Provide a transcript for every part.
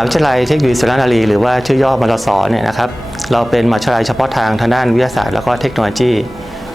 าวิทยาลัยเทคโนโลยีสุรนารีหรือว่าชื่อย่อมรสเนี่ยนะครับเราเป็นมหาวิทยาลัยเฉพาะทางทางด้านวิทยาศาสตร์แล้วก็เทคโนโลยี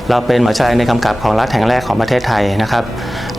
เราเป็นมหาวิทยาลัยในกำกับของรัฐแห่งแรกของประเทศไทยนะครับ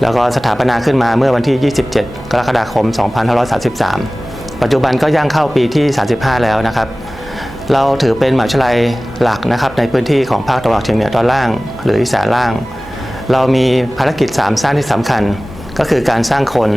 แล้วก็สถาปนาขึ้นมาเมื่อวันที่ 27 กรกฎาคม 2533 ปัจจุบันก็ย่างเข้าปีที่ 35 แล้วนะครับ เราถือเป็นมหาวิทยาลัยหลักนะครับในพื้นที่ของภาคตะวันออกเฉียงเหนือตอนล่าง หรืออีสานล่าง เรามีภารกิจ 3 สร้างที่สำคัญ ก็คือการสร้างคน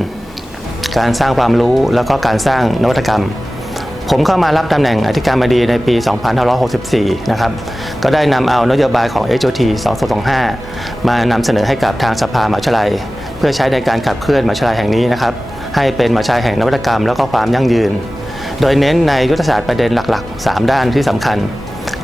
การสร้างความรู้แล้วก็การสร้างนวัตกรรม ผมเข้ามารับตำแหน่งอธิการบดีในปี 2564 นะครับ ก็ได้นำเอานโยบายของ HOT 2225 มานำเสนอให้กับทางสภามหาวิทยาลัย เพื่อใช้ในการขับเคลื่อนมหาวิทยาลัยแห่งนี้นะครับ ให้เป็นมหาวิทยาลัยแห่งนวัตกรรม แล้วก็ความยั่งยืน โดยเน้นในยุทธศาสตร์ประเด็นหลัก ๆ 3 ด้านที่สำคัญ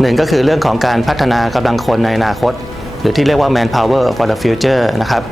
หนึ่งก็คือเรื่องของการพัฒนากำลังคนในอนาคต หรือที่เรียกว่า manpower for the future นะครับ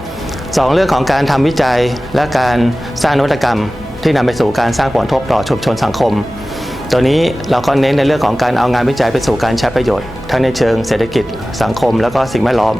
สองเรื่องของการทำวิจัยและการสร้างนวัตกรรม ที่นำไปสู่การสร้างผลกระทบต่อชุมชนสังคม ตัวนี้เราก็เน้นในเรื่องของการเอางานวิจัยไปสู่การใช้ประโยชน์ ทั้งในเชิงเศรษฐกิจสังคม แล้วก็สิ่งแวดล้อม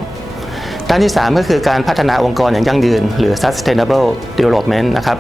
ด้านที่ 3 ก็คือการพัฒนาองค์กรอย่างยั่งยืน หรือ sustainable development นะครับ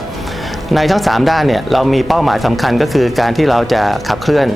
ในทั้ง 3 ด้านเนี่ยเรามีเป้าหมายสำคัญก็คือการที่เราจะขับเคลื่อน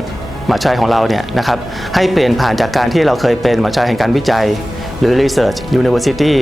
มหาวิทยาลัยของเราเนี่ยนะครับให้เปลี่ยนผ่านจากการที่เราเคยเป็นมหาวิทยาลัยแห่งการวิจัย หรือ research university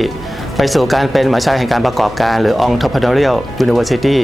ไปสู่การเป็นมหาวิทยาลัยแห่งการประกอบการ หรือ entrepreneurial university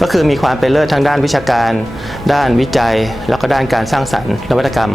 ก็คือมีความเป็นเลิศทั้งด้านวิชาการ ด้านวิจัย แล้วก็ด้านการสร้างสรรค์นวัตกรรม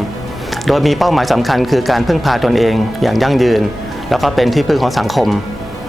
โดยมีเป้าหมายสำคัญคือการพึ่งพาตนเองอย่างยั่งยืน แล้วก็เป็นที่พึ่งของสังคม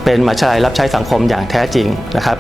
เป็นมหาวิทยาลัยรับใช้สังคมอย่างแท้จริงนะครับ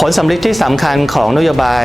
ผลสำลิดที่สำคัญของนโยบาย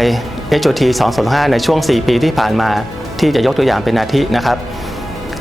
HOT 205ในช่วง 4 ปีที่ผ่านมา ที่จะยกตัวอย่างเป็นอาทินะครับ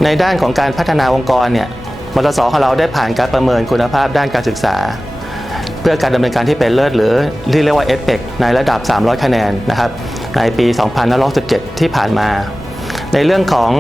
ในด้านของการพัฒนาองค์กรเนี่ย มตสของเราได้ผ่านการประเมินคุณภาพด้านการศึกษา เพื่อการดำเนินการที่เป็นเลิศหรือที่เรียกว่า EDPEC ในระดับ 300 คะแนนนะครับในปี2567ที่ผ่านมา ในเรื่องของ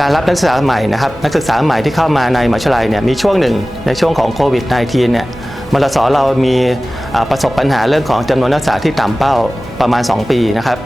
การรับนักศึกษาใหม่นะครับนักศึกษาใหม่ที่เข้ามาในมหาวิทยาลัยเนี่ยมีช่วงหนึ่งในช่วงของโควิด -19 เนี่ยมตสเรามีประสบปัญหาเรื่องของจำนวนนักศึกษาที่ต่ำเป้าประมาณ 2 ปีนะครับ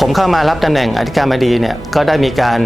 ผมเข้ามารับตำแหน่งอธิการบดีเนี่ยก็ได้มีการ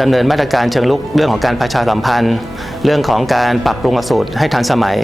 ดำเนินมาตรการเชิงลุกเรื่องของการประชาสัมพันธ์ เรื่องของการปรับปรุงหลักสูตรให้ทันสมัย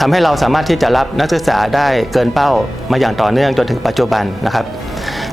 ทำให้เราสามารถที่จะรับนักศึกษาได้เกินเป้ามาอย่างต่อเนื่องจนถึงปัจจุบันนะครับ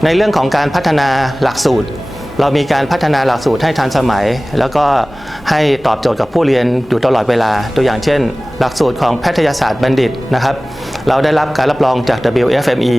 ในเรื่องของการพัฒนาหลักสูตร เรามีการพัฒนาหลักสูตรให้ทันสมัย แล้วก็ให้ตอบโจทย์กับผู้เรียนอยู่ตลอดเวลา ตัวอย่างเช่น หลักสูตรของแพทยศาสตร์บัณฑิตนะครับ เราได้รับการรับรองจาก WFME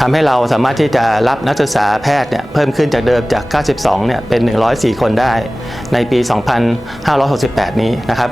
ทำให้เราสามารถที่จะรับนักศึกษาแพทย์เนี่ยเพิ่มขึ้นจากเดิมจาก 92 เนี่ยเป็น 104 คนได้ในปี 2568 นี้นะครับ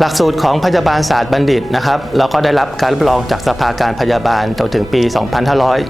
หลักสูตรของพยาบาลศาสตร์บัณฑิตนะครับเราก็ได้รับการรับรองจากสภาการพยาบาลจนถึงปี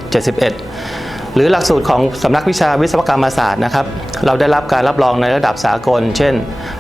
2571 หรือหลักสูตรของสำนักวิชาวิศวกรรมศาสตร์นะครับ เราได้รับการรับรองในระดับสากล เช่น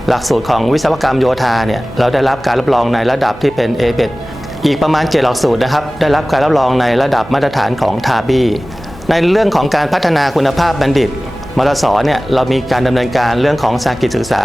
หลักสูตรของวิศวกรรมโยธาเนี่ยเราได้รับการรับรองในระดับที่เป็น a b e อีกประมาณ 7 หลักสูตรนะครับ ได้รับการรับรองในระดับมาตรฐานของทาบีในเรื่องของการพัฒนาคุณภาพบัณฑิตมรสเนี่ยเรามีการดำเนินการเรื่องของสากิจศึกษา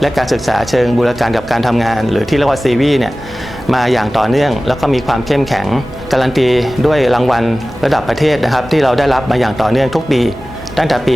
และการศึกษาเชิงบูรการกับการทำงาน หรือที่เรียกว่า CV เนี่ยมาอย่างต่อเนื่อง แล้วก็มีความเข้มแข็ง การันตีด้วยรางวัลระดับประเทศนะครับ ที่เราได้รับมาอย่างต่อเนื่องทุกปีตั้งแต่ปี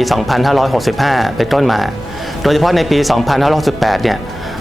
2565 เป็นต้นมา โดยเฉพาะในปี 2568 เนี่ย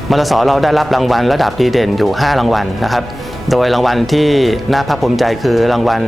มรสเราได้รับรางวัลระดับดีเด่นอยู่ 5 รางวัลนะครับ โดยรางวัลที่น่าภาคภูมิใจคือรางวัล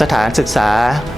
สถานศึกษา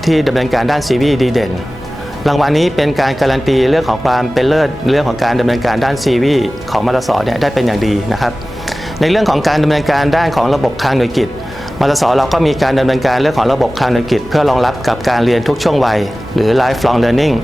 ที่ดำเนินการด้าน CV ดีเด่น รางวัลนี้เป็นการการันตีเรื่องของความเป็นเลิศเรื่องของการดำเนินการด้าน CV ของมรสเนี่ยได้เป็นอย่างดีนะครับ ในเรื่องของการดำเนินการด้านของระบบคลังหน่วยกิจมรสเราก็มีการดำเนินการเรื่องของระบบคลังหน่วยกิจ เพื่อรองรับกับการเรียนทุกช่วงวัย หรือ lifelong learning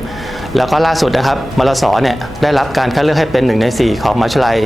แล้วก็ล่าสุดนะครับมรสเนี่ยได้รับการคัดเลือกให้เป็นหนึ่งใน 4 ของมหาวิทยาลัย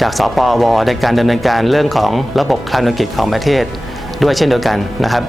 จากสปวในการดำเนินการเรื่องของระบบคลังหน่วยกิจของประเทศ ด้วยเช่นเดียวกันนะครับ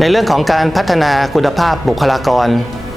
ในเรื่องของการพัฒนาคุณภาพบุคลากร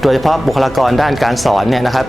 โดยเฉพาะบุคลากรด้านการสอนเนี่ยนะครับ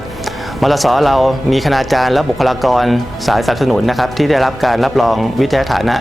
มรสเรามีคณาจารย์และบุคลากรสายสนับสนุนนะครับที่ได้รับการรับรองวิทยาฐานะ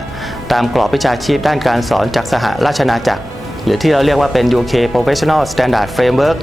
ตามกรอบวิชาชีพด้านการสอนจากสหราชอาณาจักร หรือที่เราเรียกว่าเป็น UK Professional Standard Framework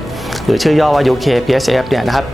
หรือชื่อย่อว่า UK PSF เนี่ยนะครับ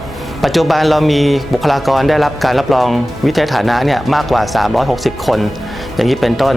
ปัจจุบันเรามีบุคลากรได้รับการรับรองวิทยาฐานะเนี่ยมากกว่า 360 คน อย่างนี้เป็นต้น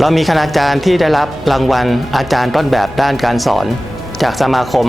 เรามีคณาจารย์ที่ได้รับรางวัลอาจารย์ต้นแบบด้านการสอน จากสมาคม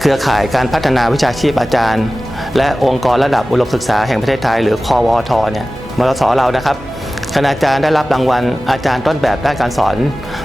เครือข่ายการพัฒนาวิชาชีพอาจารย์ และองค์กรระดับอุดมศึกษาแห่งประเทศไทย หรือคอวทเนี่ยมรสเรานะครับ ณาจารย์ได้รับรางวัลอาจารย์ต้นแบบด้านการสอน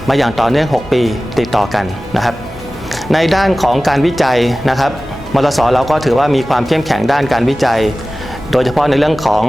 มาอย่างต่อเนื่อง 6 ปีติดต่อกันนะครับ ในด้านของการวิจัยนะครับมรสเราก็ถือว่ามีความเข้มแข็งด้านการวิจัย โดยเฉพาะในเรื่องของ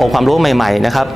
องค์ความรู้ใหม่ๆนะครับ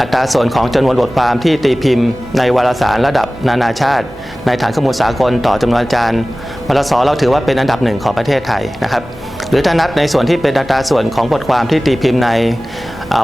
อัตราส่วนของจำนวนบทความที่ตีพิมพ์ในวารสารระดับนานาชาติ ในฐานข้อมูลสากลต่อจำนวนอาจารย์มรสเราถือว่าเป็นอันดับหนึ่งของประเทศไทยนะครับ หรือถ้านับในส่วนที่เป็นอัตราส่วนของบทความที่ตีพิมพ์ใน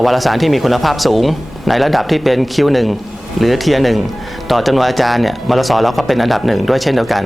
วารสารที่มีคุณภาพสูง ในระดับที่เป็น Q1 หรือเทียหนึ่งต่อจำนวนอาจารย์เนี่ยมรสเราก็เป็นอันดับหนึ่งด้วยเช่นเดียวกัน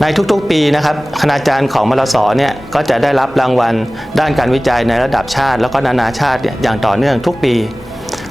ในทุกๆปีนะครับคณาจารย์ของมรสเนี่ยก็จะได้รับรางวัลด้านการวิจัยในระดับชาติ แล้วก็นานาชาติเนี่ยอย่างต่อเนื่องทุกปี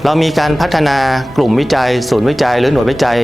เรามีการพัฒนากลุ่มวิจัย ศูนย์วิจัย หรือหน่วยวิจัย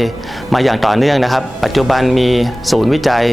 มาอย่างต่อเนื่องนะครับ ปัจจุบันมีศูนย์วิจัย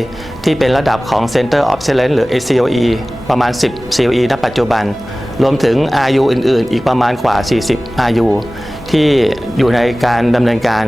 ที่เป็นระดับของ Center of Excellence หรือ ACOE ประมาณ 10 COE ณปัจจุบัน รวมถึง RU อื่น ๆ อีกประมาณกว่า 40 RU ที่อยู่ในการดำเนินการ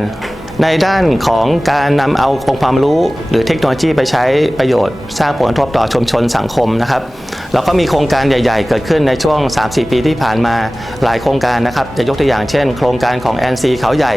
ในด้านของการนำเอาองค์ความรู้ หรือเทคโนโลยีไปใช้ประโยชน์ สร้างผลกระทบต่อชุมชนสังคมนะครับเราก็มีโครงการใหญ่ ๆ เกิดขึ้นในช่วง 3-4 ปีที่ผ่านมาหลายโครงการนะครับจะยกตัวอย่างเช่น โครงการของ NC เขาใหญ่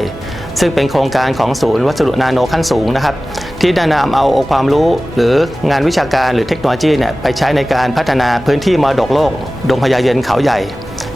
ซึ่งเป็นโครงการของศูนย์วัสดุนาโนขั้นสูงนะครับที่ได้นำเอาองค์ความรู้ หรืองานวิชาการหรือเทคโนโลยีเนี่ยไปใช้ในการพัฒนาพื้นที่มรดกโลกดงพญาเย็นเขาใหญ่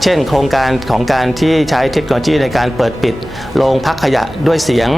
เช่น โครงการของการที่ใช้เทคโนโลยีในการเปิดปิดโรงพักขยะด้วยเสียง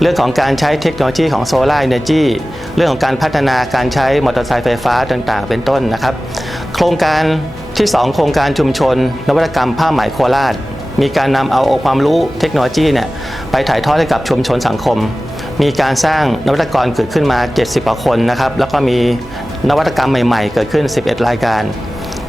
เรื่องของการใช้เทคโนโลยีของโซลาร์เอเนจีเรื่องของการพัฒนาการใช้มอเตอร์ไซค์ไฟฟ้าต่างๆ เป็นต้นนะครับ โครงการที่ 2 โครงการชุมชน นวัตกรรมผ้าไหมโคราช มีการนำเอาองค์ความรู้เทคโนโลยีเนี่ยไปถ่ายทอดให้กับชุมชนสังคม มีการสร้างนวัตกรเกิดขึ้นมา 70กว่าคนนะครับ แล้วก็มีนวัตกรรมใหม่ ๆ เกิดขึ้น 11 รายการ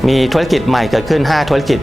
มีธุรกิจใหม่เกิดขึ้น 5 ธุรกิจ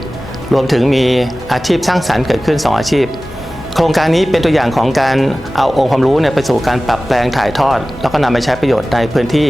รวมถึงมีอาชีพสร้างสรรค์เกิดขึ้น 2 อาชีพ โครงการนี้เป็นตัวอย่างของการเอาองค์ความรู้เนี่ยไปสู่การปรับแปลงถ่ายทอด แล้วก็นำไปใช้ประโยชน์ในพื้นที่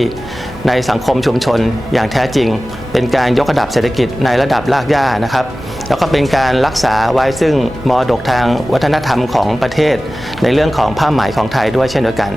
ในสังคมชุมชนอย่างแท้จริง เป็นการยกระดับเศรษฐกิจในระดับรากหญ้านะครับ แล้วก็เป็นการรักษาไว้ซึ่งมรดกทางวัฒนธรรมของประเทศ ในเรื่องของผ้าไหมของไทยด้วยเช่นเดียวกัน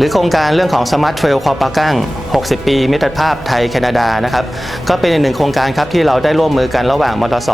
หรือโครงการเรื่องของ Smart Trail คอปากั้ง 60 ปีมิตรภาพไทยแคนาดานะครับก็เป็นอีกหนึ่งโครงการครับที่เราได้ร่วมมือกันระหว่างมตส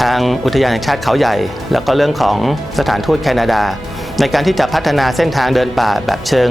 ทางอุทยานแห่งชาติเขาใหญ่ แล้วก็เรื่องของสถานทูตแคนาดา ในการที่จะพัฒนาเส้นทางเดินป่าแบบเชิง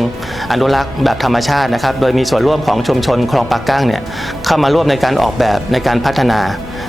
อนุรักษ์แบบธรรมชาตินะครับโดยมีส่วนร่วมของชุมชนคลองปากกั้งเนี่ยเข้ามาร่วมในการออกแบบในการพัฒนา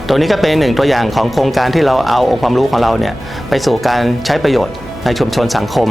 ตัวนี้ก็เป็นหนึ่งตัวอย่างของโครงการที่เราเอาองค์ความรู้ของเราเนี่ยไปสู่การใช้ประโยชน์ในชุมชนสังคม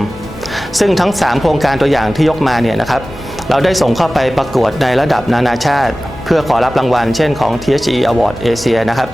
ซึ่งทั้ง 3 โครงการตัวอย่างที่ยกมาเนี่ยนะครับเราได้ส่งเข้าไปประกวดในระดับนานาชาติ เพื่อขอรับรางวัลเช่นของ THE Award Asia นะครับ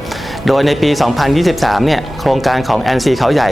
โดยในปี 2023 เนี่ยโครงการของ NC เขาใหญ่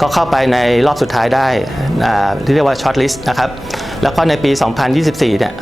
ก็เข้าไปในรอบสุดท้ายได้ที่เรียกว่า Short List นะครับแล้วก็ในปี 2024 เนี่ย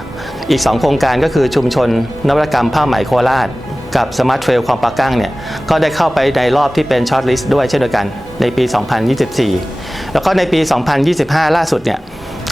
อีก 2 โครงการก็คือชุมชนนวัตกรรมผ้าไหมโคราช กับ Smart Trail คลองปากั้งเนี่ยก็ได้เข้าไปในรอบที่เป็น Short List ด้วยเช่นเดียวกันในปี 2024 แล้วก็ในปี 2025 ล่าสุดเนี่ย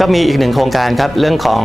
ก็มีอีกหนึ่งโครงการครับเรื่องของ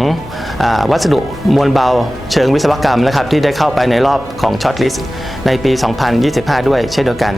อวัสดุมวลเบาเชิงวิศวกรรมนะครับที่ได้เข้าไปในรอบของช็อตลิสต์ในปี 2025 ด้วยเช่นเดียวกัน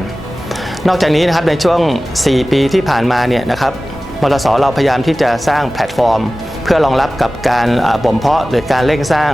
นอกจากนี้นะครับในช่วง 4 ปีที่ผ่านมาเนี่ยนะครับมตสเราพยายามที่จะสร้างแพลตฟอร์ม เพื่อรองรับกับการบ่มเพาะหรือการเร่งสร้าง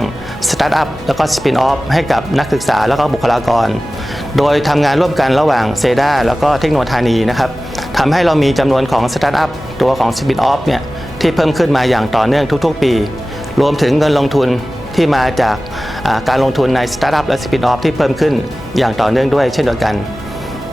สตาร์ทอัพแล้วก็สปินออฟให้กับนักศึกษาแล้วก็บุคลากร โดยทำงานร่วมกันระหว่างเซดาแล้วก็เทคโนโลยีนะครับทำให้เรามีจำนวนของสตาร์ทอัพตัวของสปินออฟเนี่ยที่เพิ่มขึ้นมาอย่างต่อเนื่องทุกๆ ปี รวมถึงเงินลงทุนที่มาจากาการลงทุนในสตาร์ทอัพและสปินออฟที่เพิ่มขึ้นอย่างต่อเนื่องด้วยเช่นเดียวกัน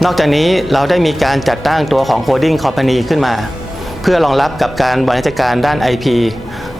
นอกจากนี้เราได้มีการจัดตั้งตัวของ Holding Company ขึ้นมา เพื่อรองรับกับการบริหารจัดการด้าน IP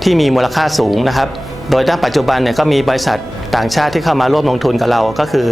ที่มีมูลค่าสูงนะครับ โดยด้านปัจจุบันเนี่ยก็มีบริษัทต่างชาติที่เข้ามาร่วมลงทุนกับเรา ก็คือ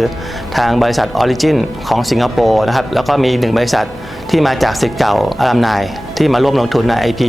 ทางบริษัท Origin ของสิงคโปร์นะครับ แล้วก็มีหนึ่งบริษัทที่มาจากสิทธิ์เก่าอารามนายที่มาร่วมลงทุนใน IP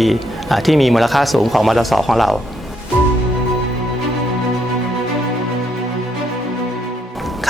อ่าที่มีมูลค่าสูงของมตสของเรา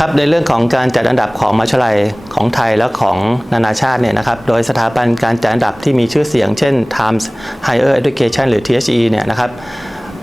ครับในเรื่องของการจัดอันดับของมหาวิทยาลัยของไทยและของนานาชาติเนี่ยนะครับโดยสถาบันการจัดอันดับที่มีชื่อเสียง เช่น Times Higher Education หรือ THE เนี่ยนะครับ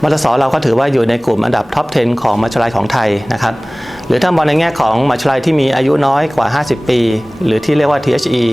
มตสเราก็ถือว่าอยู่ในกลุ่มอันดับท็อป 10 ของมหาวิทยาลัยของไทยนะครับหรือถ้ามองในแง่ของมหาวิทยาลัยที่มีอายุน้อยกว่า 50 ปี หรือที่เรียกว่า THE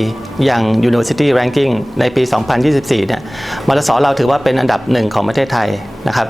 อย่าง University Ranking ในปี 2024 เนี่ยมตสเราถือว่าเป็นอันดับหนึ่งของประเทศไทยนะครับ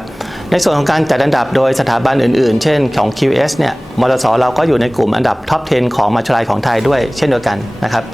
ในส่วนของการจัดอันดับโดยสถาบันอื่นๆ เช่นของ QS เนี่ย มรสเราก็อยู่ในกลุ่มอันดับท็อป 10 ของมาวิทยาลัยของไทยด้วยเช่นเดียวกันนะครับ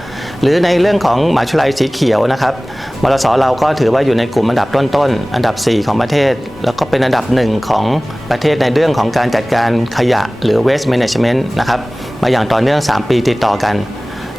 หรือในเรื่องของมาวิทยาลัยสีเขียวนะครับ มรสเราก็ถือว่าอยู่ในกลุ่มอันดับต้นๆ อันดับ 4 ของประเทศ แล้วก็เป็นอันดับหนึ่งของประเทศในเรื่องของการจัดการขยะหรือ waste management นะครับ มาอย่างต่อเนื่อง 3 ปีติดต่อกัน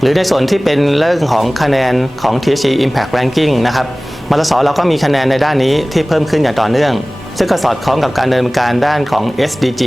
หรือในส่วนที่เป็นเรื่องของคะแนนของ THC Impact Ranking นะครับ มรสเราก็มีคะแนนในด้านนี้ที่เพิ่มขึ้นอย่างต่อเนื่อง ซึ่งก็สอดคล้องกับการดำเนินการด้านของ SDG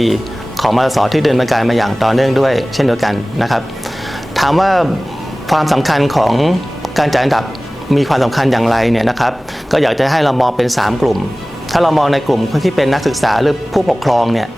ของมรสที่เดินดำเนินการมาอย่างต่อเนื่องด้วย เช่นเดียวกันนะครับ ถามว่าความสำคัญของการจัดอันดับมีความสำคัญอย่างไรเนี่ยนะครับ ก็อยากจะให้เรามองเป็น 3 กลุ่ม ถ้าเรามองในกลุ่มที่เป็นนักศึกษาหรือผู้ปกครองเนี่ย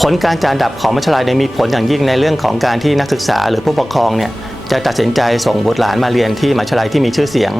ผลการจัดอันดับของมัธยมเนี่ยมีผลอย่างยิ่งในเรื่องของการที่นักศึกษาหรือผู้ปกครองเนี่ยจะตัดสินใจส่งบุตรหลานมาเรียนที่มัธยมที่มีชื่อเสียง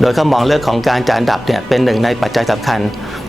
โดยเขามองเรื่องของการจัดอันดับเนี่ยเป็นหนึ่งในปัจจัยสำคัญ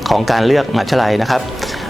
ของการเลือกมัธยมนะครับ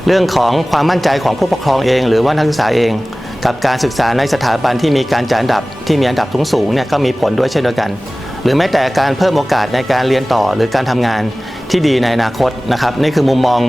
เรื่องของความมั่นใจของผู้ปกครองเอง หรือว่านักศึกษาเอง กับการศึกษาในสถาบันที่มีการจัดอันดับที่มีอันดับสูงๆเนี่ยก็มีผลด้วยเช่นเดียวกัน หรือแม้แต่การเพิ่มโอกาสในการเรียนต่อหรือการทำงานที่ดีในอนาคตนะครับนี่คือมุมมอง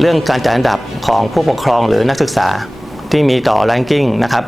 เรื่องการจัดอันดับของผู้ปกครองหรือนักศึกษาที่มีต่อ ranking นะครับ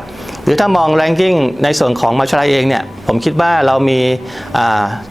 หรือถ้ามอง ranking ในส่วนของมาชลัยเองเนี่ยผมคิดว่าเรามี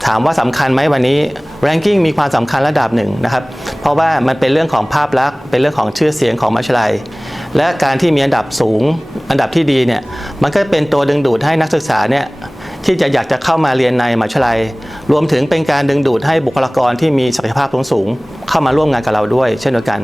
ถามว่าสำคัญไหมวันนี้ ranking มีความสำคัญระดับหนึ่งนะครับเพราะว่ามันเป็นเรื่องของภาพลักษณ์เป็นเรื่องของชื่อเสียงของมาชลัย และการที่มีอันดับสูง อันดับที่ดีเนี่ยมันก็เป็นตัวดึงดูดให้นักศึกษาเนี่ยที่จะอยากจะเข้ามาเรียนในมหาวิทยาลัย รวมถึงเป็นการดึงดูดให้บุคลากรที่มีศักยภาพสูงๆเข้ามาร่วมงานกับเราด้วย เช่นเดียวกัน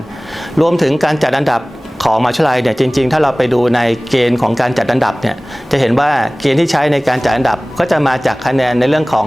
รวมถึงการจัดอันดับ ของมหาวิทยาลัยเนี่ยจริง ๆ ถ้าเราไปดูในเกณฑ์ของการจัดอันดับเนี่ยจะเห็นว่าเกณฑ์ที่ใช้ในการจัดอันดับก็จะมาจากคะแนนในเรื่องของ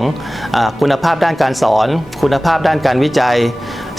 อคุณภาพด้านการสอน คุณภาพด้านการวิจัย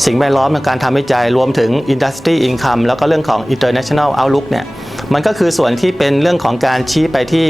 สิ่งแวดล้อมในการทำวิจัยรวมถึง industry income แล้วก็เรื่องของ international outlook เนี่ยมันก็คือส่วนที่เป็นเรื่องของการชี้ไปที่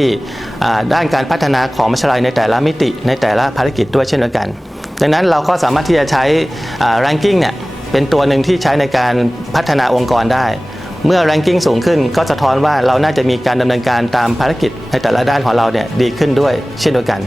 ด้านการพัฒนาของมหาวิทยาลัยในแต่ละมิติในแต่ละภารกิจด้วยเช่นเดียวกัน ดังนั้นเราก็สามารถที่จะใช้ ranking เนี่ยเป็นตัวหนึ่งที่ใช้ในการพัฒนาองค์กรได้ เมื่อ ranking สูงขึ้นก็สะท้อนว่าเราน่าจะมีการดำเนินการตามภารกิจในแต่ละด้านของเราเนี่ยดีขึ้นด้วยเช่นเดียวกัน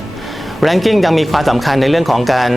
ranking ยังมีความสำคัญในเรื่องของการ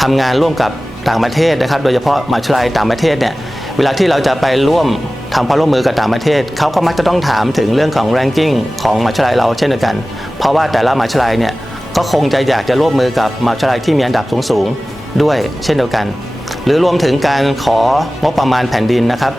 ทำงานร่วมกับต่างประเทศนะครับ โดยเฉพาะมหาวิทยาลัยต่างประเทศเนี่ยเวลาที่เราจะไปร่วมทำความร่วมมือกับต่างประเทศเขาก็มักจะต้องถามถึงเรื่องของ ranking ของมหาวิทยาลัยเราเช่นเดียวกัน เพราะว่าแต่ละมหาวิทยาลัยเนี่ยก็คงจะอยากจะร่วมมือกับมหาวิทยาลัยที่มีอันดับสูงๆด้วยเช่นเดียวกัน หรือรวมถึงการของบประมาณแผ่นดินนะครับ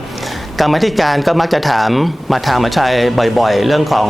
กรรมธิการก็มักจะถามมาทางมหาวิทยาลัยบ่อยๆ เรื่องของ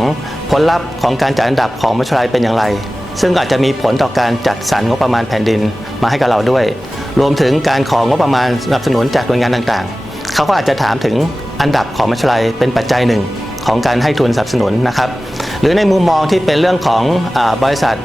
ผลลัพธ์ของการจัดอันดับของมหาวิทยาลัยเป็นอย่างไร ซึ่งอาจจะมีผลต่อการจัดสรรงบประมาณแผ่นดินมาให้กับเราด้วย รวมถึงการของงบประมาณสนับสนุนจากหน่วยงานต่างๆ เขาก็อาจจะถามถึงอันดับของมหาวิทยาลัยเป็นปัจจัยหนึ่งของการให้ทุนสนับสนุนนะครับ หรือในมุมมองที่เป็นเรื่องของอบริษัท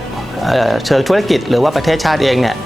เชิงธุรกิจ หรือว่าประเทศชาติเองเนี่ย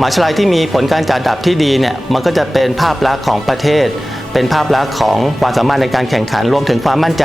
มหาวิทยาลัยที่มีผลการจัดอันดับที่ดีเนี่ยมันก็จะเป็นภาพลักษณ์ของประเทศ เป็นภาพลักษณ์ของความสามารถในการแข่งขันรวมถึงความมั่นใจ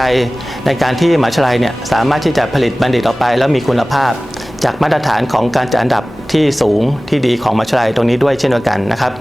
ในการที่มหาวิทยาลัยเนี่ยสามารถที่จะผลิตบัณฑิตออกไป แล้วมีคุณภาพ จากมาตรฐานของการจัดอันดับที่สูงที่ดีของมหาวิทยาลัยตรงนี้ด้วยเช่นเดียวกันนะครับ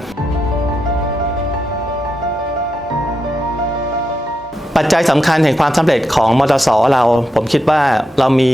ปัจจัยสำคัญแห่งความสำเร็จของมตสเรา ผมคิดว่าเรามี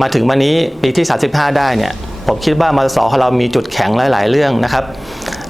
มาถึงวันนี้ปีที่ 35 ได้เนี่ย ผมคิดว่ามตสของเรามีจุดแข็งหลาย ๆ เรื่องนะครับ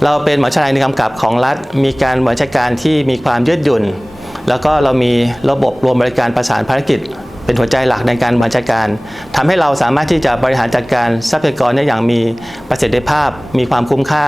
เราเป็นมหาวิทยายในกำกับของรัฐ มีการบริหารการที่มีความยืดหยุ่น แล้วก็เรามีระบบรวมบริการประสานภารกิจ เป็นหัวใจหลักในการบริหารการทำให้เราสามารถที่จะบริหารจัดการทรัพยากรได้อย่างมีประสิทธิภาพ มีความคุ้มค่า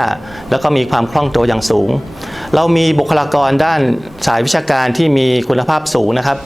แล้วก็มีความคล่องตัวอย่างสูง เรามีบุคลากรด้านสายวิชาการที่มีคุณภาพสูงนะครับ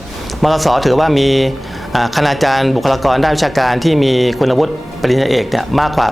มรสถือว่ามี คณาจารย์บุคลากรด้านวิชาการที่มีคุณวุฒิปริญญาเอกเนี่ยมากกว่า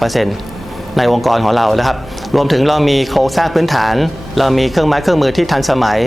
85%ในองค์กรของเรานะครับ รวมถึงเรามีโครงสร้างพื้นฐาน เรามีเครื่องไม้เครื่องมือที่ทันสมัย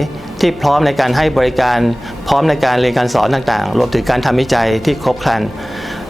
ที่พร้อมในการให้บริการพร้อมในการเรียนการสอนต่างๆ รวมถึงการทำวิจัยที่ครบครัน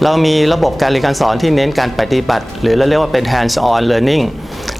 เรามีระบบการเรียนการสอนที่เน้นการปฏิบัติ หรือเราเรียกว่าเป็น hands on learning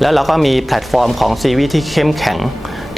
แล้วเราก็มีแพลตฟอร์มของ CV ที่เข้มแข็ง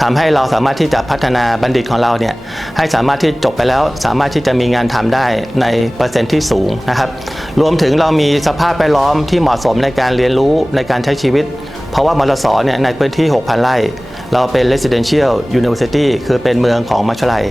ทำให้เราสามารถที่จะพัฒนาบัณฑิตของเราเนี่ยให้สามารถที่จบไปแล้ว สามารถที่จะมีงานทำได้ในเปอร์เซ็นต์ที่สูงนะครับ รวมถึงเรามีสภาพแวดล้อมที่เหมาะสมในการเรียนรู้ในการใช้ชีวิต เพราะว่ามรสเนี่ยในพื้นที่ 6,000 ไร่ เราเป็น residential university คือเป็นเมืองของมหาวิทยาลัย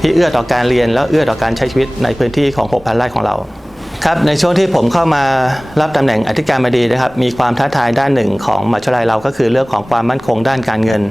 ที่เอื้อต่อการเรียนและเอื้อต่อการใช้ชีวิตในพื้นที่ของ 6,000 ไร่ของเรา ครับในช่วงที่ผมเข้ามารับตำแหน่งอธิการบดีนะครับ มีความท้าทายด้านหนึ่งของมหาวิทยาลัยเราก็คือเรื่องของความมั่นคงด้านการเงิน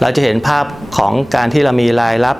เราจะเห็นภาพของการที่เรามีรายรับ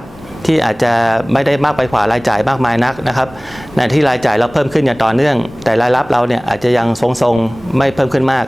ที่อาจจะไม่ได้มากไปกว่ารายจ่ายมากมายนักนะครับในที่รายจ่ายเราเพิ่มขึ้นอย่างต่อเนื่อง แต่รายรับเราเนี่ยอาจจะยังทรงๆไม่เพิ่มขึ้นมาก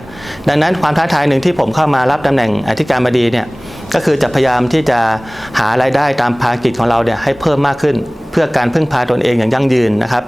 ดังนั้นความท้าทายหนึ่งที่ผมเข้ามารับตำแหน่งอธิการบดีเนี่ยก็คือจะพยายามที่จะหารายได้ตามภารกิจของเราเนี่ยให้เพิ่มมากขึ้น เพื่อการพึ่งพาตนเองอย่างยั่งยืนนะครับ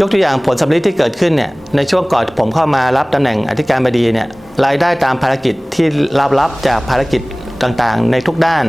ยกตัวอย่างผลสำลิดที่เกิดขึ้นเนี่ยในช่วงก่อนผมเข้ามารับตำแหน่งอธิการบดีเนี่ยรายได้ตามภารกิจที่รับรับจากภารกิจต่างๆ ในทุกด้าน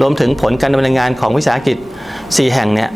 รวมถึงผลการดำเนินงานของวิสาหกิจ 4 แห่งเนี่ย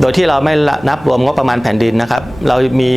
โดยที่เราไม่นับรวมงบประมาณแผ่นดินนะครับ เรามี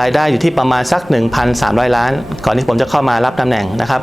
รายได้อยู่ที่ประมาณสัก 1,300 ล้าน ก่อนที่ผมจะเข้ามารับตำแหน่งนะครับ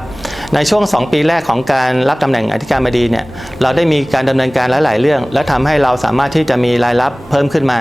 ในช่วง 2 ปีแรกของการรับตำแหน่งอธิการบดีเนี่ย เราได้มีการดำเนินการหลายๆเรื่อง และทำให้เราสามารถที่จะมีรายรับเพิ่มขึ้นมา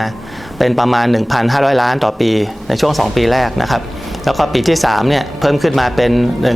เป็นประมาณ 1,500 ล้านต่อปีในช่วง 2 ปีแรกนะครับ แล้วก็ปีที่3เนี่ยเพิ่มขึ้นมาเป็น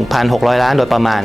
1,600 ล้านโดยประมาณ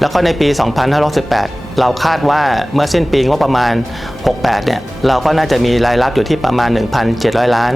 แล้วก็ในปี 2568เราคาดว่าเมื่อสิ้นปีงบประมาณ 68 เนี่ยเราก็น่าจะมีรายรับอยู่ที่ประมาณ 1,700 ล้าน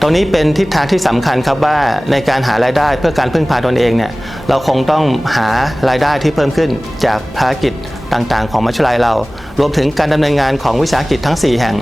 ตรงนี้เป็นทิศทางที่สำคัญครับว่าในการหารายได้เพื่อการพึ่งพาตนเองเนี่ยเราคงต้องหารายได้ที่เพิ่มขึ้นจากภารกิจต่างๆ ของมัชลัยเรา รวมถึงการดำเนินงานของวิสาหกิจทั้ง 4 แห่ง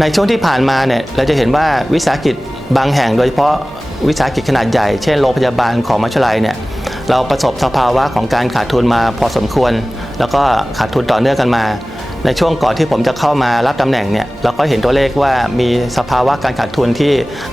ในช่วงที่ผ่านมาเนี่ยเราจะเห็นว่าวิสาหกิจบางแห่งโดยเฉพาะวิสาหกิจขนาดใหญ่ เช่นโรงพยาบาลของมัชลัยเนี่ยเราประสบสภาวะของการขาดทุนมาพอสมควร แล้วก็ขาดทุนต่อเนื่องกันมา ในช่วงก่อนที่ผมจะเข้ามารับตำแหน่งเนี่ยเราก็เห็นตัวเลขว่ามีสภาวะการขาดทุนที่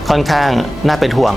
ค่อนข้างน่าเป็นห่วง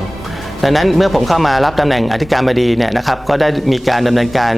ดังนั้นเมื่อผมเข้ามารับตำแหน่งอธิการบดีเนี่ยนะครับก็ได้มีการดำเนินการ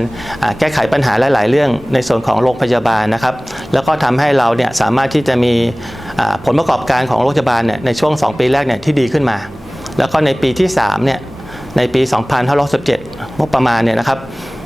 แก้ไขปัญหาหลาย ๆ เรื่องในส่วนของโรงพยาบาลนะครับ แล้วก็ทำให้เราเนี่ยสามารถที่จะมี ผลประกอบการของโรงพยาบาลเนี่ยในช่วง 2 ปีแรกเนี่ยที่ดีขึ้นมา แล้วก็ในปีที่3เนี่ยในปี 2567งบประมาณเนี่ยนะครับ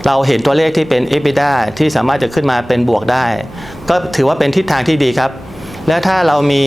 เราเห็นตัวเลขที่เป็น EBITDA ที่สามารถจะขึ้นมาเป็นบวกได้ ก็ถือว่าเป็นทิศทางที่ดีครับ แล้วถ้าเรามี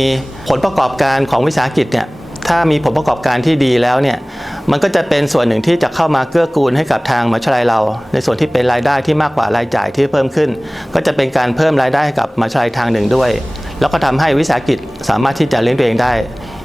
ผลประกอบการของวิสาหกิจเนี่ยถ้ามีผลประกอบการที่ดีแล้วเนี่ยมันก็จะเป็นส่วนหนึ่งที่จะเข้ามาเกื้อกูลให้กับทางมหาวิทยาลัยเรา ในส่วนที่เป็นรายได้ที่มากกว่ารายจ่ายที่เพิ่มขึ้น ก็จะเป็นการเพิ่มรายได้ให้กับมหาวิทยาลัยทางหนึ่งด้วย แล้วก็ทำให้วิสาหกิจสามารถที่จะเลี้ยงตัวเองได้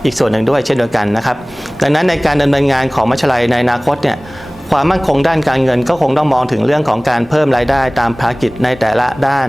อีกส่วนหนึ่งด้วยเช่นเดียวกันนะครับ ดังนั้นในการดำเนินงานของมหาวิทยาลัยในอนาคตเนี่ยความมั่นคงด้านการเงินก็คงต้องมองถึงเรื่องของการเพิ่มรายได้ตามภารกิจในแต่ละด้าน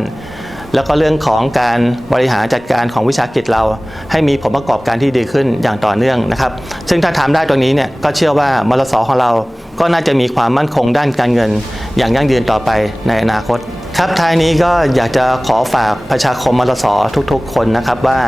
แล้วก็เรื่องของการบริหารจัดการของวิสาหกิจเรา ให้มีผลประกอบการที่ดีขึ้นอย่างต่อเนื่องนะครับ ซึ่งถ้าทำได้ตรงนี้เนี่ยก็เชื่อว่ามรสของเรา ก็น่าจะมีความมั่นคงด้านการเงิน อย่างยั่งยืนต่อไปในอนาคต ครับท้ายนี้ก็อยากจะขอฝากประชาคมมรสทุกๆ คนนะครับว่า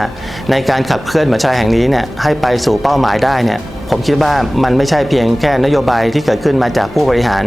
ในการขับเคลื่อนมหาวิทยาลัยแห่งนี้เนี่ยให้ไปสู่เป้าหมายได้เนี่ยผมคิดว่ามันไม่ใช่เพียงแค่นโยบายที่เกิดขึ้นมาจากผู้บริหาร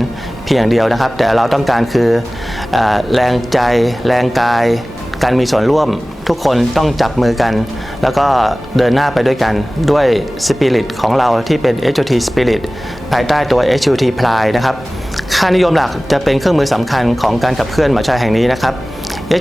เพียงเดียวนะครับ แต่เราต้องการคืออแรงใจแรงกาย การมีส่วนร่วม ทุกคนต้องจับมือกัน แล้วก็เดินหน้าไปด้วยกันด้วยสปิริตของเราที่เป็น HOT Spirit ภายใต้ตัว HOT Pride นะครับค่านิยมหลักจะเป็นเครื่องมือสำคัญของการขับเคลื่อนมหาวิทยายแห่งนี้นะครับ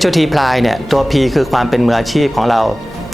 HOT Pride เนี่ยตัว P คือความเป็นมืออาชีพของเรา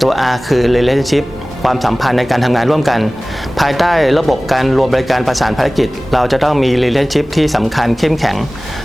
ตัว R คือ Relationship ความสัมพันธ์ในการทำงานร่วมกัน ภายใต้ระบบการรวมบริการประสานภารกิจ เราจะต้องมี relationship ที่สำคัญเข้มแข็ง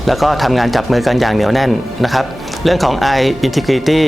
แล้วก็ทำงานจับมือกันอย่างเหนียวแน่นนะครับ เรื่องของ I integrity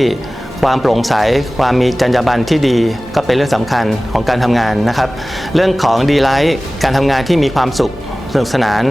ความโปร่งใส ความมีจรรยาบรรณที่ดีก็เป็นเรื่องสำคัญของการทำงานนะครับ เรื่องของดีไลท์การทำงานที่มีความสุขสนุกสนาน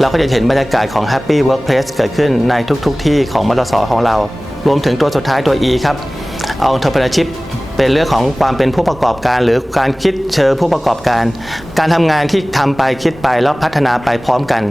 เราก็จะเห็นบรรยากาศของ Happy Workplace เกิดขึ้นในทุกๆทที่ของมรสของเรา รวมถึงตัวสุดท้ายตัว E ครับ Entrepreneurship เป็นเรื่องของความเป็นผู้ประกอบการ หรือการคิดเชิญผู้ประกอบการ การทำงานที่ทำไปคิดไปแล้วพัฒนาไปพร้อมกัน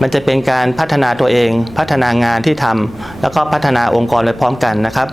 มันจะเป็นการพัฒนาตัวเอง พัฒนางานที่ทำแล้วก็พัฒนาองค์กรไปพร้อมกันนะครับ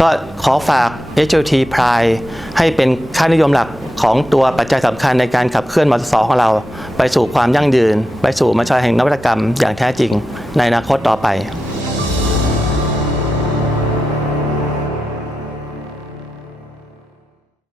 ก็ขอฝาก HOT Pride ให้เป็นค่านิยมหลักของตัวปัจจัยสำคัญในการขับเคลื่อนมสของเรา ไปสู่ความยั่งยืน ไปสู่มหาวิทยาลัยแห่งนวัตกรรม อย่างแท้จริงในอนาคตต่อไป